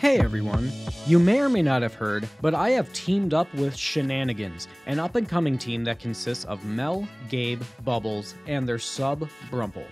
Hey everyone! You may or may not have heard, but I have teamed up with Shenanigans, an up and coming team that consists of Mel, Gabe, Bubbles, and their sub, Brumple.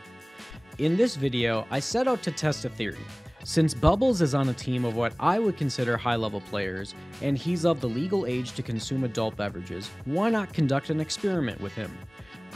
In this video, I set out to test a theory. Since Bubbles is on a team of what I would consider high level players, and he's of the legal age to consume adult beverages, why not conduct an experiment with him?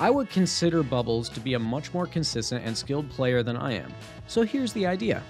I would consider Bubbles to be a much more consistent and skilled player than I am, so here's the idea.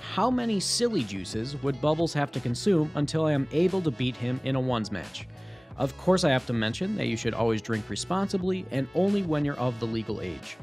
How many silly juices would Bubbles have to consume until I am able to beat him in a ones match? Of course, I have to mention that you should always drink responsibly and only when you're of the legal age.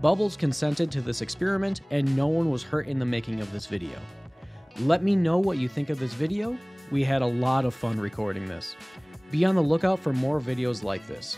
Bubbles consented to this experiment, and no one was hurt in the making of this video. Let me know what you think of this video. We had a lot of fun recording this. Be on the lookout for more videos like this.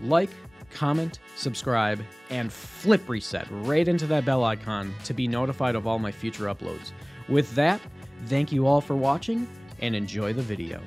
Like, comment, subscribe, and flip reset right into that bell icon to be notified of all my future uploads. With that, thank you all for watching and enjoy the video.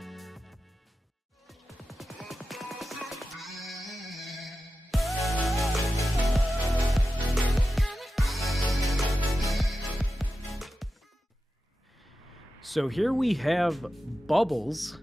So here we have Bubbles,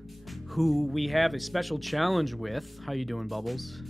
who we have a special challenge with. How you doing, Bubbles?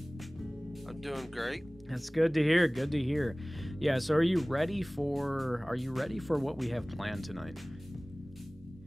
Great. That's good to hear. Good to hear. Yeah, so are you ready for are you ready for what we have planned tonight?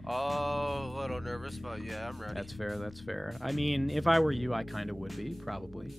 Oh, a little nervous, but yeah, I'm ready. That's fair. That's fair. I mean, if I were you, I kind of would be, probably.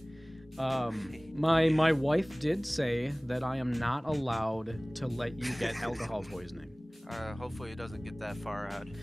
Um, my my wife did say that I am not allowed to let you get alcohol poisoning. Uh, hopefully, it doesn't get that far ahead.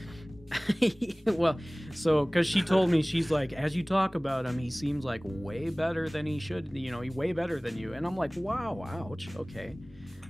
well, so because she told me she's like, as you talk about him, he seems like way better than he should. You know, he way better than you. And I'm like, wow, ouch. Okay.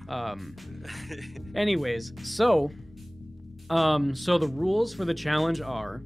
Um. anyways, so, um, so the rules for the challenge are,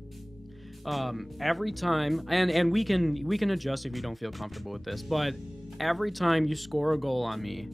um, every time, and and we can we can adjust if you don't feel comfortable with this, but every time you score a goal on me,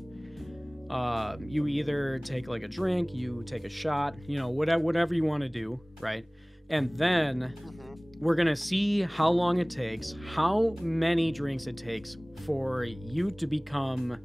uh, you either take like a drink, you take a shot, you know, whatever whatever you want to do, right? And then Mhm. we're gonna see how long it takes, how many drinks it takes for you to become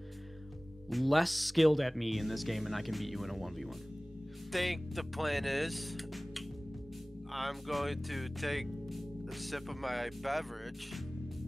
less skilled at me in this game, and I can beat you in a one v one. Think the plan is I'm going to take a sip of my beverage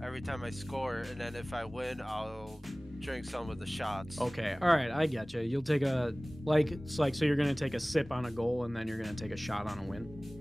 every time I score, and then if I win, I'll drink some of the shots. Okay, all right, I get you. You'll take a like it's like so you're gonna take a sip on a goal, and then you're gonna take a shot on a win.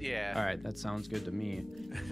Yeah. All right, that sounds good to me.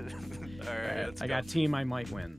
All All right. I go. got team I might win.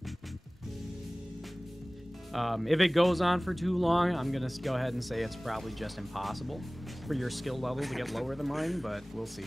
Um, if it goes on for too long, I'm gonna go ahead and say it's probably just impossible for your skill level to get lower than mine, but we'll see.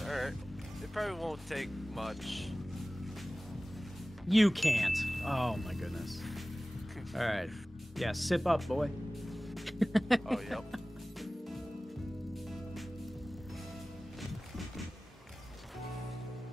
All right. It probably won't take much. You can't. Oh my goodness. All right. Yeah, sip up, boy. Oh, yep.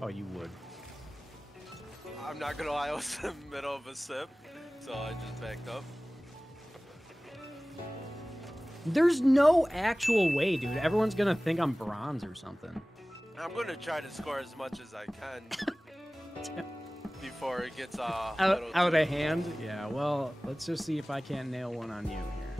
Oh, you would. I'm not gonna lie, I was in the middle of a sip, so I just backed up. There's no actual way, dude. Everyone's gonna think I'm bronze or something. I'm gonna try to score as much as I can before it gets uh, Out, out of hand? Yeah, well, let's just see if I can't nail one on you here.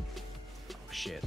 Oh, shit.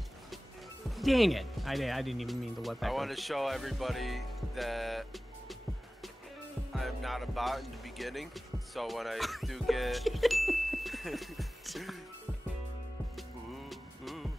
Dang it. I, I didn't even mean to let that I go. want to show everybody that I'm not a bot in the beginning. So when I do get, ooh, ooh, ooh.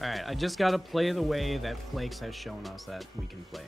All right, I just got to play the way that Flakes has shown us that we can play.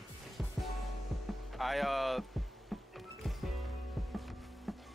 I uh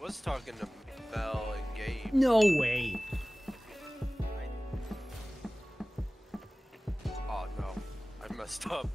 was talking to Mel and Gabe. No way. Oh no, I messed up.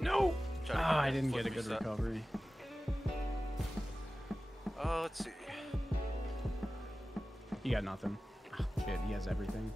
No. Ah, I didn't get a good reset. recovery. Uh, let's see. You got nothing. Oh, shit, he has everything.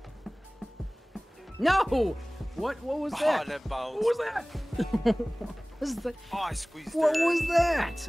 No! What what was Oh, that? that. What was that? what was that? Oh, I squeezed What her. was that?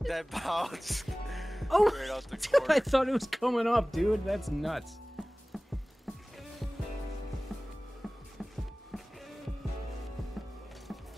That bounced. oh, Right out the dude, I thought it was coming up, dude. That's nuts.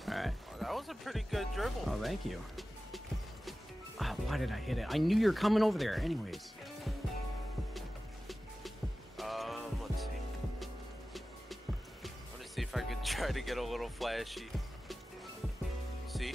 All right. Oh, that was a pretty good dribble. Oh, thank you. Ah, why did I hit it? I knew you were coming over there. Anyways. Um, let's see. Let me see if I can try to get a little flashy. See?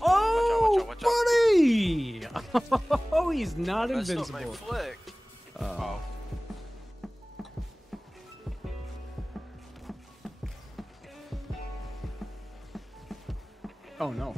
Oh, watch out, watch buddy! Oh, he's not up my invincible. flick. Oh. Oh. Oh no.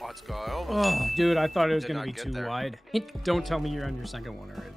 Let's go. Oh, dude, I thought it was gonna be too there. wide. Don't tell me you're on your second one already.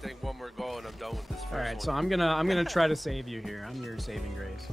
I think one more goal and I'm done with this first All right, one. so I'm gonna I'm gonna try to save you here. I'm your saving grace.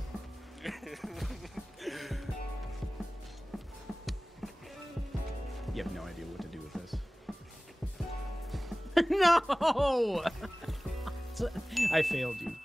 You have no idea what to do with this. no! I failed you.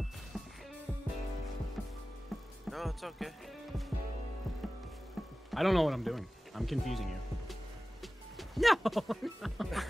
no, it's okay. I don't know what I'm doing. I'm confusing you. No.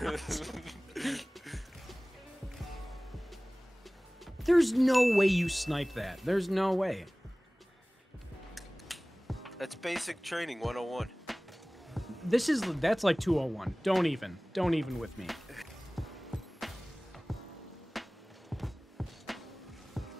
No! There's no way you snipe that. There's no way. That's basic training 101. This is that's like 201. Don't even. Don't even with me.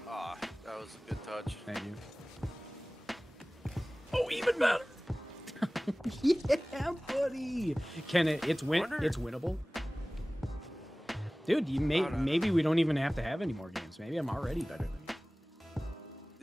Ah, that was a good touch. Thank you. Oh, even better. yeah, buddy. Can it? It's win. Wonder- It's winnable. Dude, you may, maybe we don't even have to have any more games. Maybe I'm already better than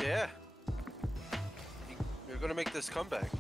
you. Yeah. You- You're gonna make this comeback.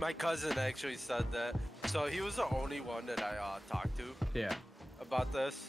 My cousin actually said that. So he was the only one that I uh, talked to Yeah. about this.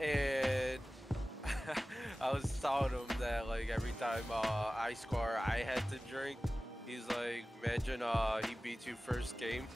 And I was telling him that like every time uh, I score, I had to drink. He's like, imagine uh, he beats you first game.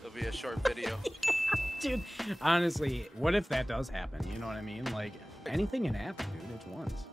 It'll be a short video. Dude, honestly, what if that does happen? You know what I mean? Like, anything can happen, dude. It's once.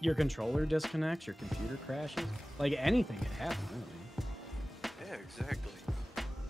Your controller disconnects, your computer crashes. Like, anything can happen, really. yeah, exactly.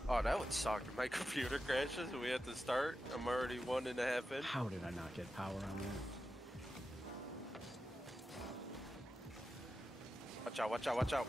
Oh, that would suck. If my computer crashes and we have to start. I'm already one and a half in. How did I not get power on that? Watch out, watch out, watch out.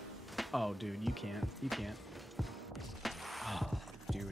Oh, dude, you can't. You can't.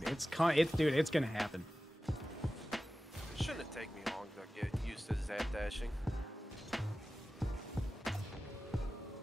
Oh, it's con- it's dude, it's gonna happen. It shouldn't take me long to get used to zap dashing.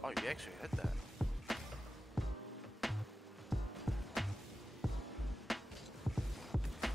Oh, you actually hit that.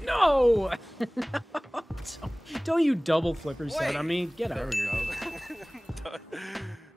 No! no! Don't, don't you double flip reset on me? Get out of here.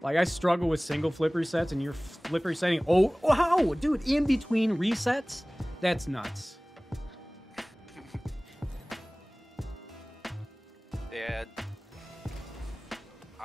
Like I struggle with single flip resets, and you're flip resetting. Oh, oh wow, dude! In between resets, that's nuts.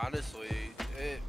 Honestly, it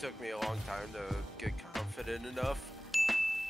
took me a long time to get confident enough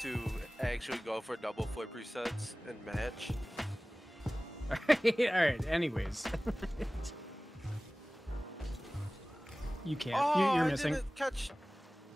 to actually go for double flip resets and match. All right, all right. Anyways, you can't. Oh, you, you're I missing. didn't catch.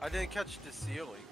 I didn't catch the ceiling.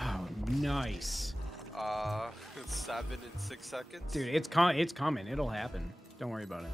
Oh, nice, Uh, seven and six seconds. dude. It's com- It's coming. It'll happen. Don't worry about it.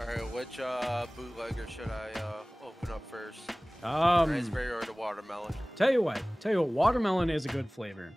All right, which uh, bootlegger should I uh, open up first? Um, Raspberry or the watermelon? Tell you what, tell you what, watermelon is a good flavor.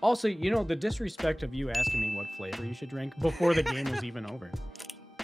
Also, you know, the disrespect of you asking me what flavor you should drink before the game was even over.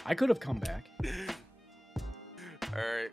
I could have come back. All right,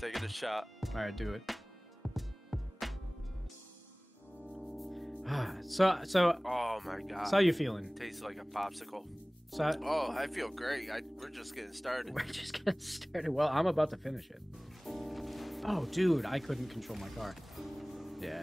taking a shot. All right, do it. Ah, so, so, Oh my god. so how you feeling? Tastes like a popsicle. So, Oh, I feel great. I, we're just getting started. we're just getting started. Well, I'm about to finish it. Oh, dude, I couldn't control my car. Yeah,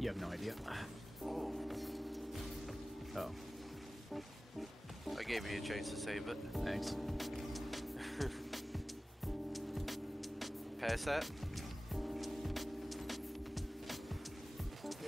you have no idea. Oh, Oh, I gave you a chance to save it. thanks. Pass that.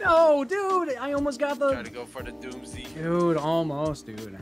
No, dude, I almost got the. Try to go for the doomsy. Dude, almost, dude.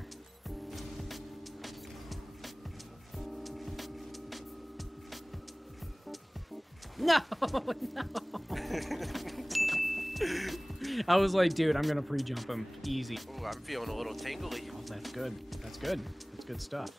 No, no. I was like, dude, I'm gonna pre-jump him. Easy. Ooh, I'm feeling a little tingly. Oh, that's good. That's good. That's good stuff.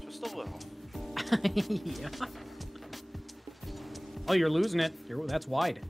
Just a little. yeah. Oh, you're losing it. You're, that's wide.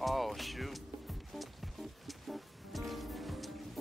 Oh, shoot.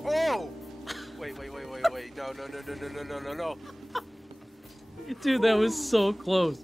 Oh! Wait, wait, wait, wait, wait. No, no, no, no, no, no, no, no. Dude, that was so close.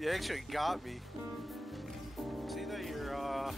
You actually got me. See that you're uh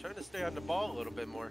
trying to stay on the ball a little bit more.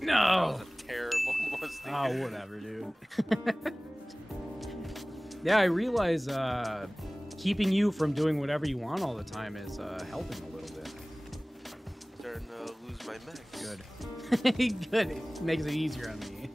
That No. was a terrible Mustang. Oh, whatever, dude. yeah, I realize uh, keeping you from doing whatever you want all the time is uh, helping a little bit. Starting to lose my mix. Good. Good. It makes it easier on me.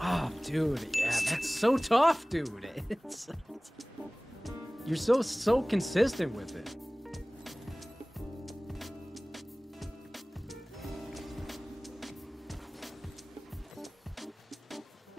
oh, dude. That's so tough, dude. It's, you're so so consistent with it.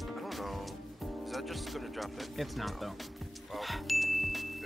I don't know. Is that just gonna drop in? It's not though. Well,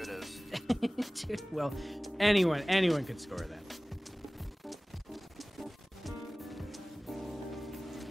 it is. Dude, well, anyone anyone could score that.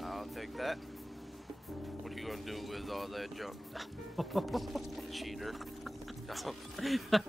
I'll take that. Do with all that junk? Cheater. No.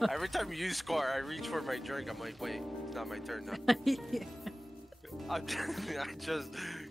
Every time you score, I reach for my drink. I'm like, wait, it's not my turn now. Just, I just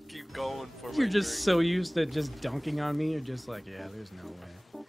keep going for You're just drink. so used to just dunking on me. You're just like, yeah, there's no way.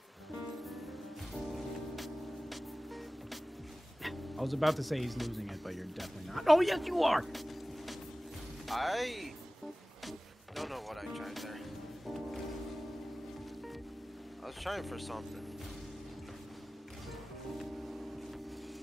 I was about to say he's losing it, but you're definitely not. Oh, yes, you are. I don't know what I tried there. I was trying for something.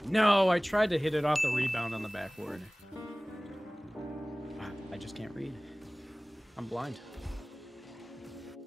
No, I tried to hit it off the rebound on the backboard. I just can't read. I'm blind.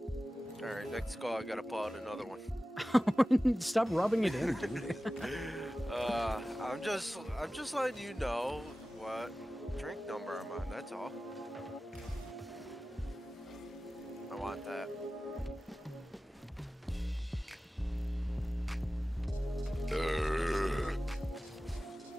All right, next call. I gotta pull out another one. Stop rubbing it in, dude. Uh, I'm just, I'm just letting you know what drink number I'm on. That's all. I want that.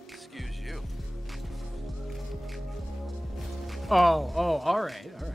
Excuse you. oh, oh, all right, all right.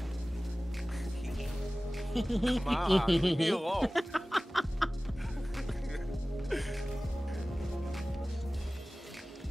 Come on, leave me alone.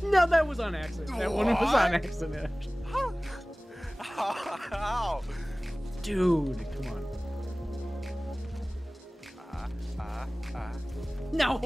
No, that was on accident. That one was on What? accident. How? Dude, come on. Ah, ah, ah. No.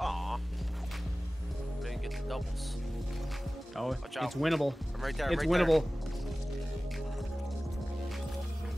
Aw. Didn't get the doubles. Oh, Watch out. it's winnable. I'm right there. I'm It's right winnable.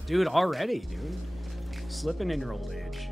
Dude, already, dude. Slipping in your old age.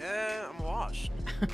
Yeah, I'm washed.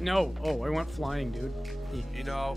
No. Oh, I went flying, dude. You, You know,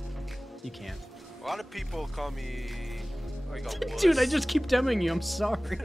you can't. a lot of people call me like a Dude, I just keep demming you. I'm sorry.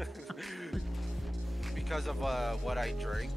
because of uh, what I drink,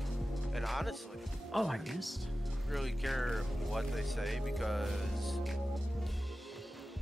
and honestly, Oh, I missed. really care what they say because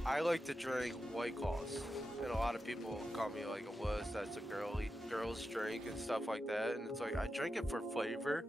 I like to drink White Claws, and a lot of people call me like a wuss. That's a girly girl's drink and stuff like that. And it's like I drink it for flavor.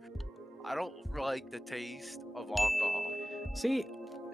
I don't like the taste of alcohol, See,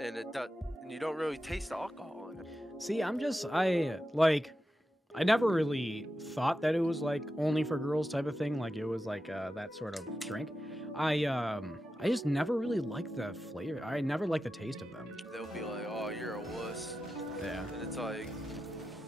and it does. And you don't really taste the alcohol in it. see, I'm just I like I never really thought that it was like only for girls type of thing, like it was like uh, that sort of drink. I um I just never really liked the flavor. I never liked the taste of them. They'll be like, "Oh, you're a wuss," Yeah. and it's like,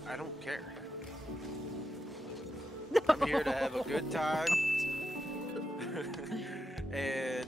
I don't care. I'm here to have a good time. and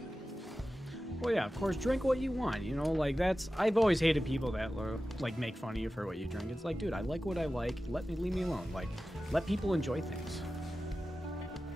Well, yeah, of course, drink what you want. You know, like that's. I've always hated people that like make fun of you for what you drink. It's like, dude, I like what I like. Let me leave me alone. Like, let people enjoy things.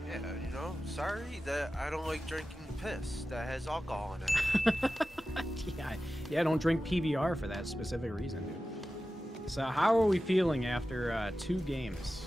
yeah, you know, sorry that I don't like drinking piss that has alcohol in it. yeah, yeah. Don't drink PBR for that specific reason, dude. So, how are we feeling after uh, two games?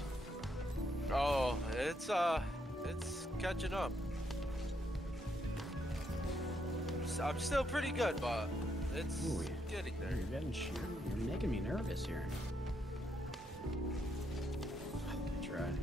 Oh, it's uh, it's catching up. I'm still pretty good, but it's Ooh, yeah. getting there. You're getting sh- You're making me nervous here. I tried.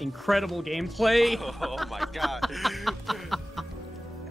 incredible gameplay. oh my god.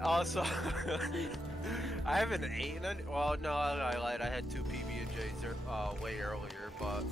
also, I haven't eaten any. Well, no, I lied. I had two PB and J's uh, way earlier, but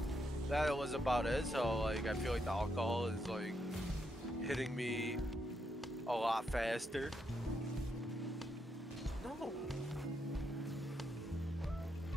that was about it. So like, I feel like the alcohol is like hitting me a lot faster. No.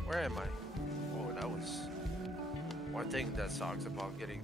Where am I? Oh, that was one thing that sucks about getting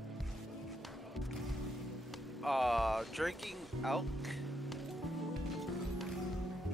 uh drinking elk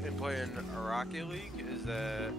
and playing Rocket League is that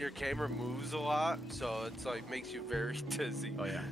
your camera moves a lot, so it's like makes you very dizzy. Oh yeah.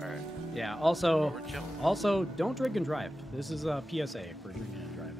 All right. Yeah. Also, We're also don't drink and drive. This is a PSA for drinking and driving.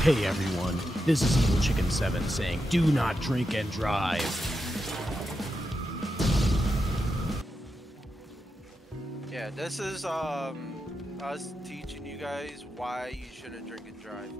Hey everyone, this is Evil Chicken 7 saying, do not drink and drive. Yeah, this is um us teaching you guys why you shouldn't drink and drive.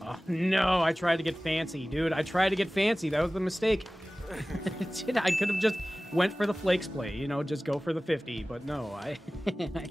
Oh no, I tried to get fancy, dude. I tried to get fancy. That was the mistake. Dude, I could have just went for the flakes play, you know, just go for the 50, but no, I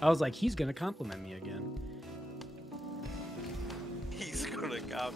I was like, he's gonna compliment me again. He's gonna come.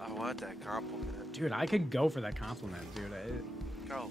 I want that compliment. Dude, I could go for that compliment, dude. I, Go.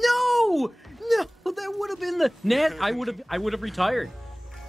No! No, that would have been the Nat, I would have I would have retired.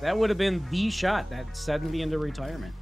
That would have been the shot that sent me into retirement.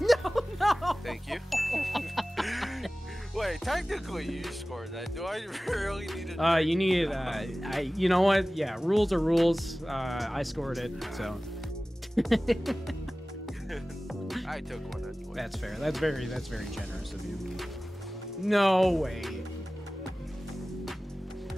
No, no. Thank you. Wait, technically you scored that. Do I really need to? Uh, you need, uh, I, you know what? Yeah, rules are rules. Uh, I scored it, so I took one anyway. that's fair. That's very, that's very generous of you. No way.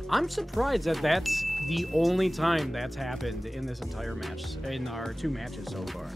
I'm surprised that that's the only time that's happened in this entire match, in our two matches so far.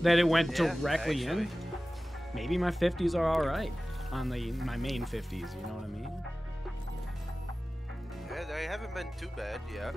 That it went Yeah, directly in. Maybe my 50s are all right on the my main 50s. You know what I mean? Yeah, they haven't been too bad yet.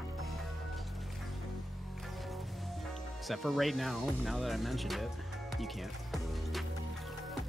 Except for right now. Now that I mentioned it, you can't.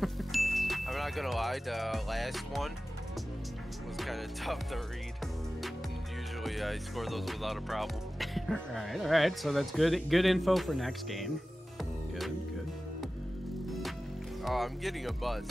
I'm not gonna lie, the last one was kind of tough to read. Usually I score those without a problem. all right, all right. So that's good. Good info for next game. Good, good. Oh, I'm getting a buzz.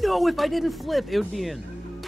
No, if I didn't flip, it would be in.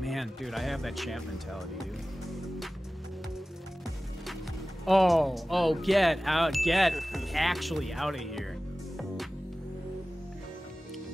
Man, dude, I have that champ mentality, dude. Oh, oh, get out, get actually out of here.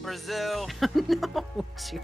Brazil. no,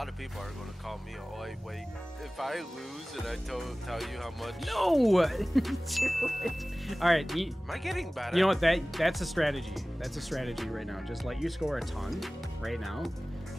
lot of people are going to call me oh, a lightweight. If I lose and I tell, tell you how much. No! All right, you, Am I getting better? you know what? That that's a strategy. That's a strategy right now. Just let you score a ton right now,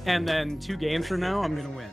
and then two games from now, I'm gonna win.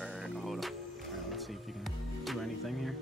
Alright, hold on. All right, let's see if you can do anything here.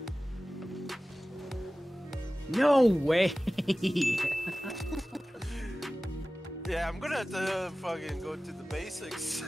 No way! Yeah, I'm gonna have to fucking go to the basics.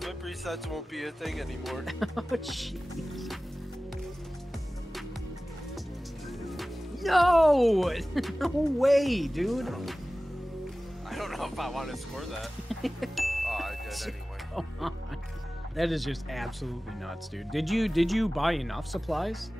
Flip resets won't be a thing anymore. oh jeez. No! No way, dude. I don't know if I want to score that. oh, I did anyway. That is just absolutely nuts, dude. Did you did you buy enough supplies?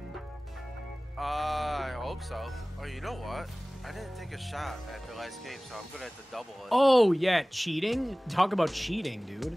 Uh, I hope so. Oh, you know what? I didn't take a shot at the last game, so I'm gonna have to double it. Oh yeah, cheating. Talk about cheating, dude.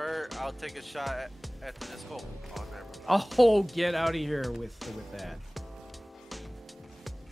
Or I'll take a shot at, at the disco. Oh, never mind. Oh, get out of here with with that.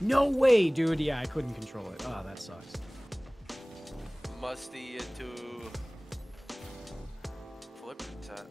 No way, dude. Yeah, I couldn't control it. Oh, that sucks. Musty into flip reset.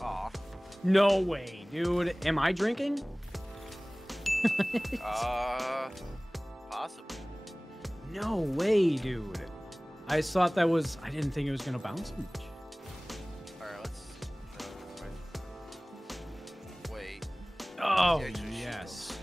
Aw. No way, dude. Am I drinking? Uh, possible. No way, dude. I thought that was. I didn't think it was gonna bounce much. Oh, yes.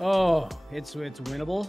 Oh, it's it's winnable.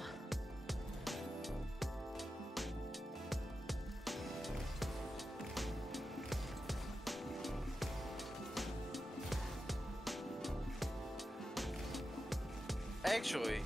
Actually,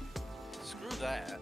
screw that.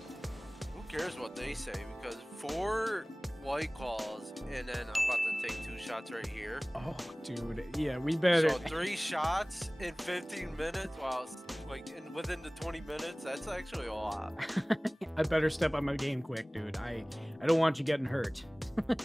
Who cares what they say? Because four white claws, and then I'm about to take two shots right here. Oh, dude. Yeah, we better. So three shots in 15 minutes. Wow, like in, within the 20 minutes. That's actually a lot. I better step up my game quick, dude. I I don't want you getting hurt.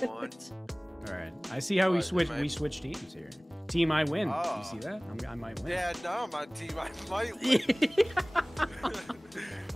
One. All right. I see how we switch we switch teams here. Team I win. Oh. You see that? I'm, I might win. Yeah, now my team, I might win.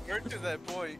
We're to that point.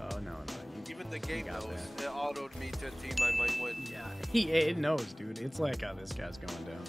oh no, no. Even the game knows. It autoed me to a team I might win. yeah, he it knows, dude. It's like how this guy's going down.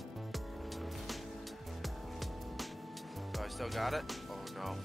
Oh, I still got it? Oh, no.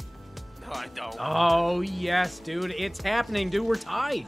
No, I don't. Oh yes, dude. It's happening, dude. We're tied.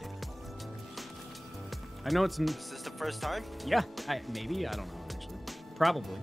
I know it's Is this the first time? yeah. I, maybe I don't know actually. Probably.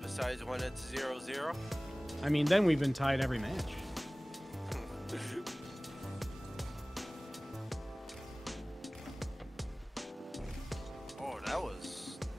Besides when it's 0 0? I mean, then we've been tied every match.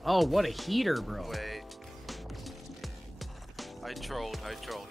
Oh, what a heater, bro. Wait. I trolled, I trolled.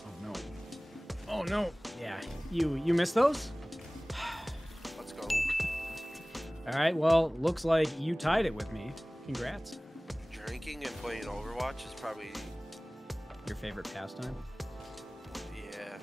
Oh no. Oh no. Yeah. You you missed those? Let's go. All right. Well, looks like you tied it with me. Congrats. Drinking and playing Overwatch is probably. Your favorite pastime? Yeah.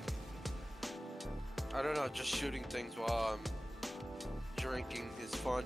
I don't know, just shooting things while I'm drinking is fun.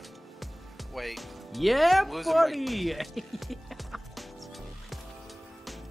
Wait, Yeah, Losing my- buddy.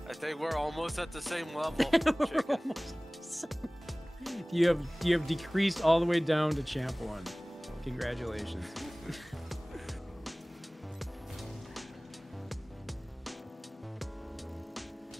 I think we're almost at the same level. Almost- you have you have decreased all the way down to champ one. Congratulations.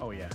oh yeah.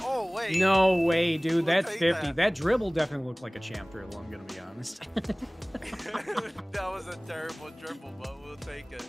Oh, wait. No way, dude. We'll That's 50. that. That. dribble definitely looked like a champ dribble, I'm gonna be honest. That was a terrible dribble, but we'll take it.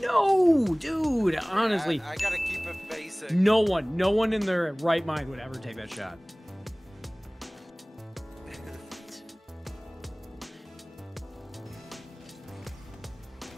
no, dude. Honestly, I, I gotta keep it basic. no one, no one in their right mind would ever take that shot.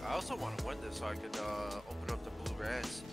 I also want to win this so I could uh, open up the blue razz.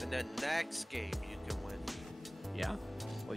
And then next game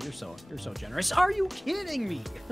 You're so you're so generous. Are you kidding me?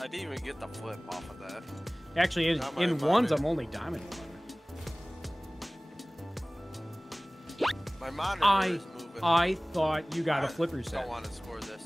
I didn't even get the flip off of that. Actually, in, in ones. I'm only diamond one. My monitor I. I thought you got a I flipper Don't set. want to score this.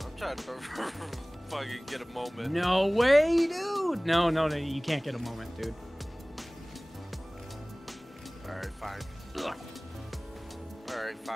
I'm trying to fucking get a moment. No way, dude. No, no, no. You can't get a moment, dude.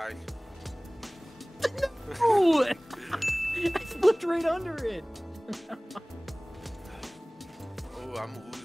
Fine. Ooh, I flipped right under it. Oh, I'm losing.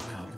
Oh.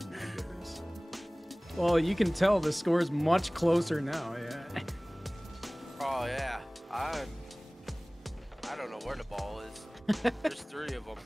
Well, you can tell the score is much closer now. Yeah. Oh yeah, I'm. I don't know where the ball is. There's three of them.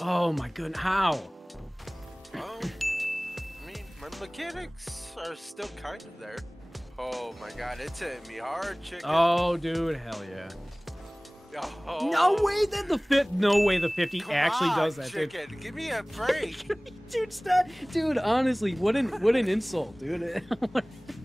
Oh my goodness. How? Well, I mean, my mechanics are still kind of there. Oh my god, it's hitting me hard, chicken. Oh, dude. Hell yeah. Oh, No way that the fit. No way the 50 come actually on, does that, dude. Give me a break. dude, stop. Dude, honestly, what an what an insult, dude.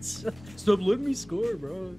Stop letting me score, bro.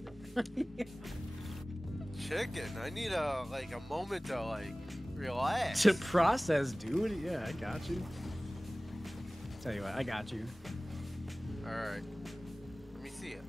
chicken, I need a like a moment to like relax. to process, dude. Yeah, I got you. Tell you what, I got you. All right, let me see it.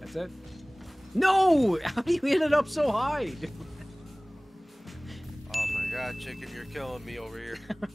That's it. No! How do you hit it up so high? dude? Oh my god, chicken, you're killing me over here.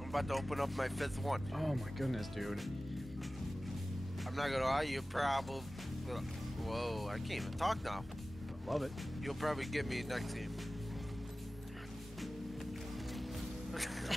I'm about to open up my fifth one. Oh my goodness, dude. I'm not gonna lie, you probably. Whoa, I can't even talk now. Love it. You'll probably get me next game.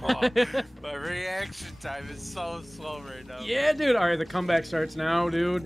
Oh, my reaction time is so slow right now. yeah, dude. All right, the comeback starts now, dude.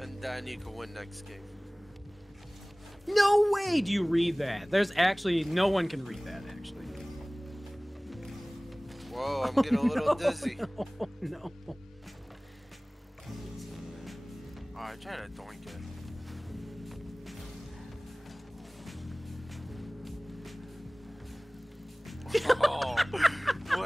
And then you can win next game. No way do you read that. There's actually no one can read that actually. Whoa, I'm oh, getting a little dizzy. Oh no. Oh, I tried to doink it.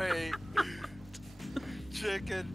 Wait. Chicken.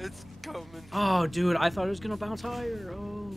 It's coming. Oh, dude, I thought it was gonna bounce higher. Oh.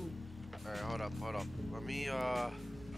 Alright, hold up, hold up. Let me, uh,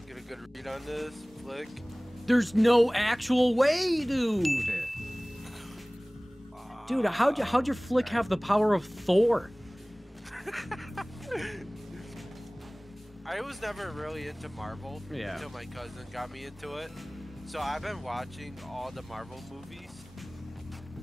get a good read on this. Flick. There's no actual way, dude. Dude, how'd you, how'd your flick have the power of Thor? I was never really into Marvel Yeah. until my cousin got me into it. So I've been watching all the Marvel movies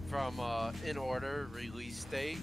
from uh, in order release date,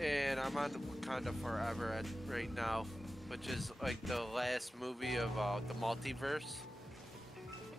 and I'm on Wakanda Forever at, right now, which is like the last movie of uh, the multiverse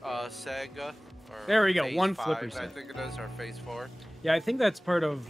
uh, saga. Or There we go, one five, flipper I think it is, or Phase Four. Yeah, I think that's part of.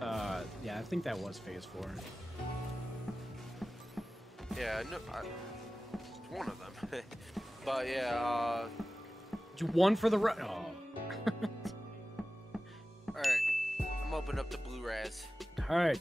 Uh, yeah, I think that was Phase Four. Yeah, no, I, one of them. but yeah, uh, You won for the run. Oh. alright. I'm opening up the Blu-rays. All right.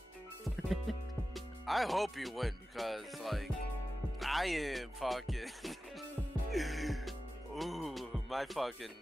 I hope you win because, like, I am fucking. Ooh, my fucking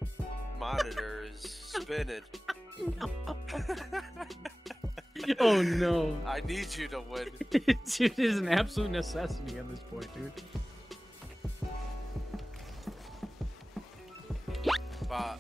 monitor is spinning. Oh no. I need you to win. Dude, it is an absolute necessity at this point, dude. But,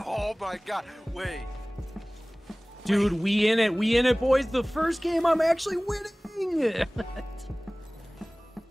oh my god, wait. Dude, we in it. We in it, boys. The first game, I'm actually winning.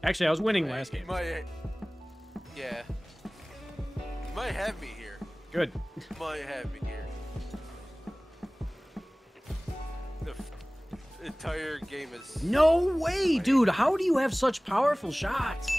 actually, I was winning wait, last game. Might, yeah. You might have me here. Good. You might have me here. The f- entire game is. No way, dude. How do you have such powerful shots?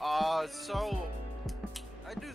Uh, so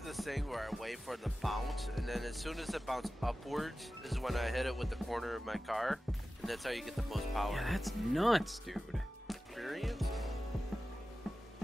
this thing where I wait for the bounce, and then as soon as it bounces upwards is when I hit it with the corner of my car, and that's how you get the most power. Yeah, that's nuts, dude. Experience?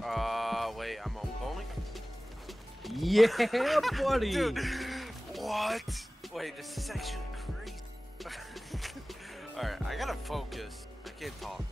Uh, wait, I'm on bowling? Yeah, buddy. Dude, what? Wait, this is actually crazy. Alright, I gotta focus. I can't talk.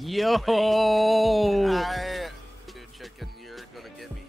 Yo. I... Dude, chicken, you're gonna get me.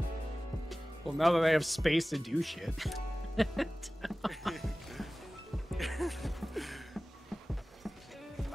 Well, now that I have space to do shit. I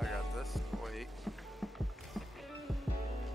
got this. Wait.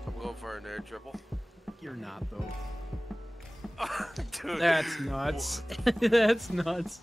I'm going for an air dribble. You're not though. Dude. That's nuts. That's nuts.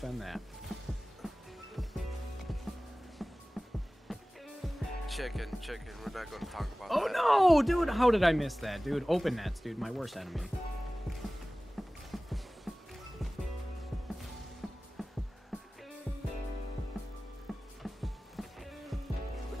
Defend that? chicken, chicken. We're not going to talk about Oh that. no, dude! How did I miss that, dude? Open nets, dude. My worst enemy.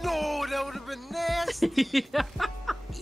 No, that would have been nasty.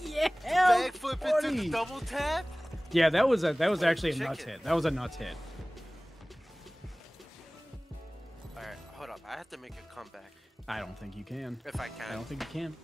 yeah. Backflip into buddy. the double tap. Yeah, that was a that was actually a nuts chicken. hit. That was a nuts hit. I don't think you can. if I can. I don't think you can.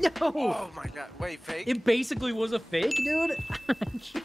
No. Oh my god! Wait, fake. It basically was a fake, dude.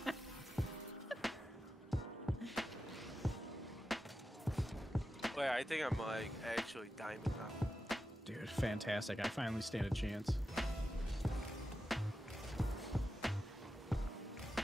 Wait, I think I'm like actually diamond now. dude, fantastic. I finally stand a chance.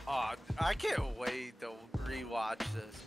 Oh, I can't wait to rewatch this.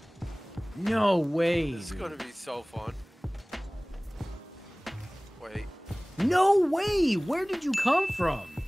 No way. This is dude. gonna be so fun. Wait. No way. Where did you come from?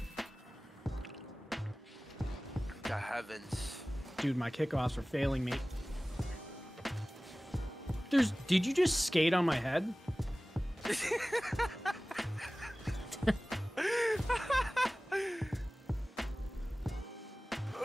The heavens. Dude, my kickoffs are failing me. There's did you just skate on my head?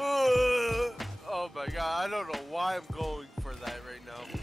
Uh, oh my god, I don't know why I'm going for that right now.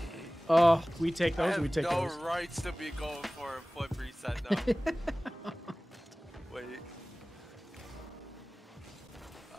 Oh, we take I those. have We take no those. rights to be going for a flip reset now. wait.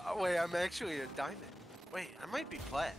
Oh, wait, I'm actually a diamond. Wait, I might be plat.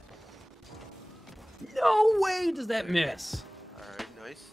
no way does that miss. Alright, nice.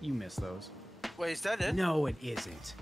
You miss those. Wait, is that it? No, it isn't.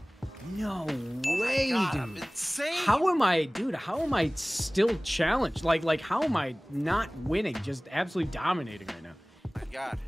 No Oh way, God, I'm dude. insane. How am I, dude? How am I still challenged? Like, like, how am I not winning? Just absolutely dominating right now. my god.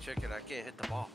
check it. I can't hit the ball.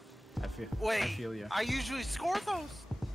I feel. Wait, I feel you. I usually score those.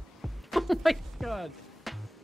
oh my god.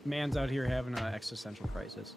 Man's out here having an existential crisis.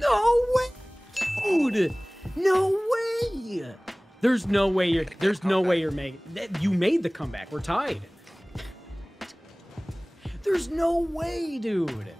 No way, dude. No way. There's no way you're. There's no way you're making. You made the comeback. We're tied. There's no way, dude.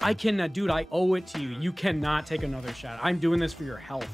I cannot, dude. I owe it to you. You cannot take another shot. I'm doing this for your health,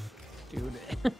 dude.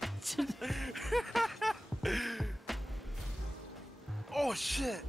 Oh shit!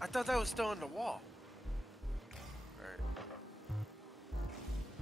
I thought that was still on the wall.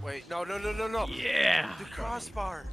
Wait, no, no, no, no, no. yeah. The crossbar.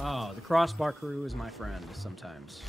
Oh, the crossbar crew is my friend sometimes.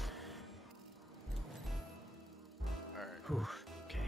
Alright. Okay.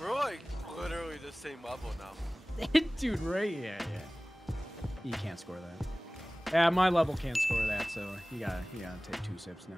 We're like literally the same level now. Dude, right? Yeah, yeah. You can't score that. Yeah, my level can't score that, so you gotta, you gotta take two sips now.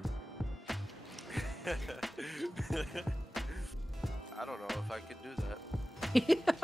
I don't know if I could do that.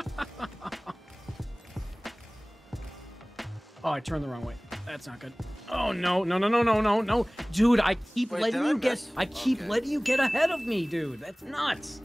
Oh, I turned the wrong way. That's not good. Oh no, no, no, no, no, no, no, dude! I keep Wait, letting did I you get. I keep Okay. letting you get ahead of me, dude. That's nuts.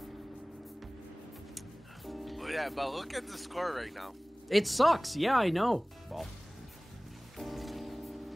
Well, yeah, but look at the score right now. It sucks. Yeah, I know. Ball.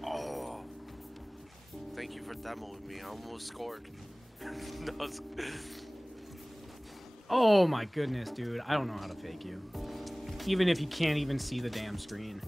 Oh. Thank you for demoing me. I almost scored. Oh my goodness, dude. I don't know how to fake you. Even if you can't even see the damn screen.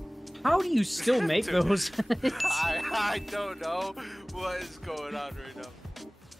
How do you still make Dude. those? I, I don't know what is going on right now.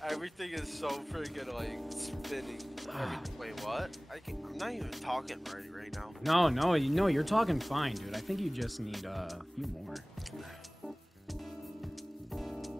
Everything is so freaking like spinning. Every, wait, what? I can, I'm not even talking right right now. no, no, you know you're talking fine, dude. I think you just need uh, a few more.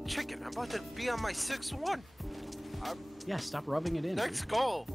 Chicken, I'm about to be on my sixth one. I'm, Yeah, stop rubbing it in. next dude. goal.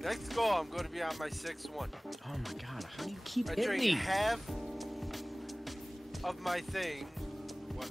Next goal, I'm going to be on my sixth one. Oh my god, how do you keep I hitting drink me? half of my thing. What?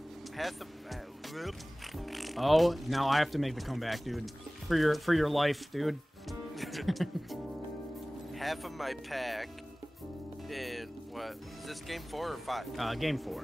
The. Uh, Oh, now I have to make the comeback, dude. For your for your life, dude. half of my pack in what? Is this game four or five? Uh, game four.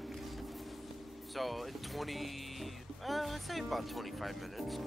So in 20, uh, I'd say about 25 minutes.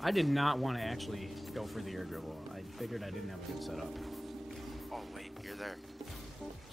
I did not want to actually go for the air dribble. I figured I didn't have a good setup. Oh wait, you're there.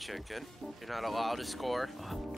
Chicken, you're not allowed to score. Oh.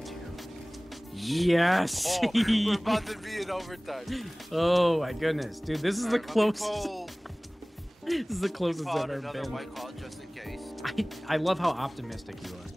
Yes. Oh, we're about to be in overtime. oh my goodness, dude. This is the let me closest. This is the closest I've ever been. white claw just in case. I, I love how optimistic you are.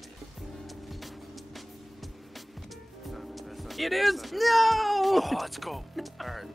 That's not- that's not- It is no. Oh, let's go. All right.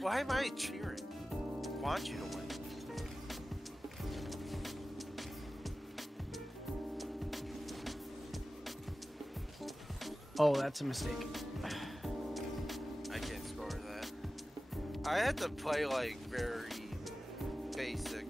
Why am I cheering? I want you to win. Oh, that's a mistake. I can't score that. I had to play like very basic.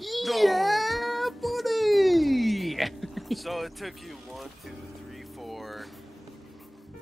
Yeah, buddy. so it took you one, two, three, four,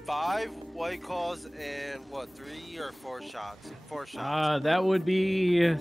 five white claws and what, three or four shots? Four shots. Uh, that would be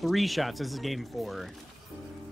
three shots. This is game four.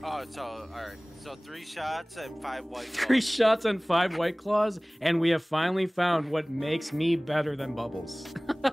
oh, so all right. So three shots and five white claws. Three shots and five white claws, and we have finally found what makes me better than Bubbles.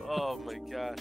oh my god.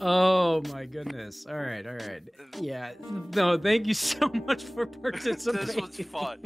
oh my goodness. All right, all right. Yeah. No, thank you so much for participating. this was fun.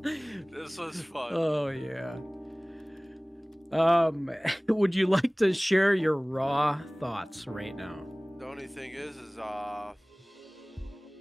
This was fun. Oh yeah. Um, would you like to share your raw thoughts right now? Only thing is, is uh,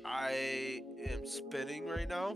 I am spinning right now.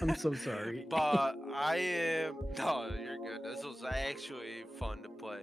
I'm so sorry. but I am no, you're good. This was actually fun to play.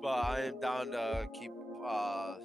But I am down to keep uh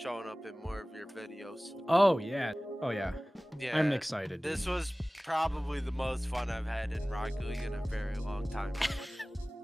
showing up in more of your videos. Oh yeah. Oh yeah. Yeah. I'm excited. dude. This was probably the most fun I've had in Rocket League in a very long time.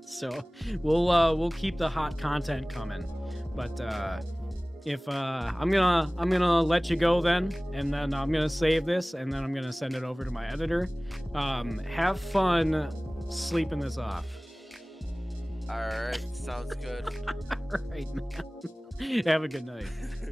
So we'll uh we'll keep the hot content coming. But uh if uh I'm gonna I'm gonna let you go then and then I'm gonna save this and then I'm gonna send it over to my editor. Um have fun sleeping this off. Alright, sounds good. All right, man. Have a good night.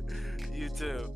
you too.